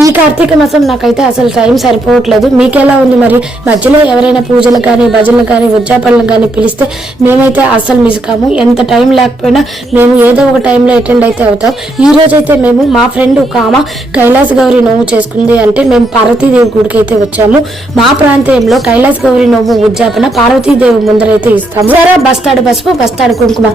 ఈ కార్తీక మాసం నాకైతే అసలు టైం సరిపోవట్లేదు. మీకెలా ఉంది మరి? మధ్యలో ఎవరైనా పూజలు కానీ భజనలు కానీ ఉద్యాపనలు కానీ పిలిస్తే మేమైతే అసలు మిస్ కాము. ఎంత టైం లేకపోయినా మేము ఏదో ఒక టైంలో అటెండ్ అయితే అవుతాం. ఈ రోజైతే మేము మా ఫ్రెండ్ ఒక ఆమె కైలాస గౌరి నోము చేసుకుంది అంటే మేము పార్వతీదేవి గుడికి అయితే వచ్చాము. మా ప్రాంతంలో కైలాస గౌరి నోము ఉద్యాపన పార్వతీదేవి ముందరైతే ఇస్తాము. సరే బస్తాడు పసుపు బస్తాడు కుంకుమ.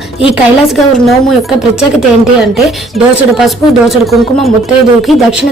ఈ కైలాస గౌరి నోము యొక్క ప్రత్యేకత ఏంటి అంటే దోసుడు పసుపు దోసుడు కుంకుమ ముత్తైదుకి దక్షిణ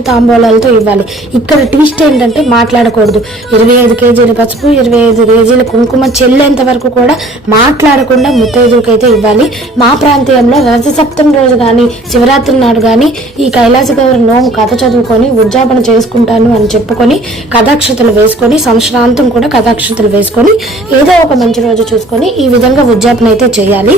తాంబూలాలతో ఇవ్వాలి. ఇక్కడ ట్విస్ట్ ఏంటంటే మాట్లాడకూడదు. ఇరవై ఐదు కేజీల పసుపు ఇరవై ఐదు కేజీల కుంకుమ చెల్లేంత వరకు కూడా మాట్లాడకుండా ముత్తైదుకైతే ఇవ్వాలి. మా ప్రాంతీయంలో రథసప్తమి రోజు కానీ శివరాత్రి నాడు కానీ ఈ కైలాస గౌరి నోము కథ చదువుకొని ఉద్యాపన చేసుకుంటాను అని చెప్పుకొని కథాక్షతలు వేసుకొని సంవత్సరాంతం కూడా కథాక్షతలు వేసుకొని ఏదో ఒక మంచి రోజు చూసుకొని ఈ విధంగా ఉద్యాపన అయితే చేయాలి.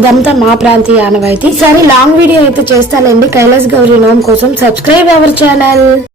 ఇదంతా మా ప్రాంతీయ ఆనవాయితీ. సరే లాంగ్ వీడియో అయితే చేస్తానండి. కైలాస్ గౌరీ నోమ్ కోసం సబ్స్క్రైబ్ అవర్ ఛానల్.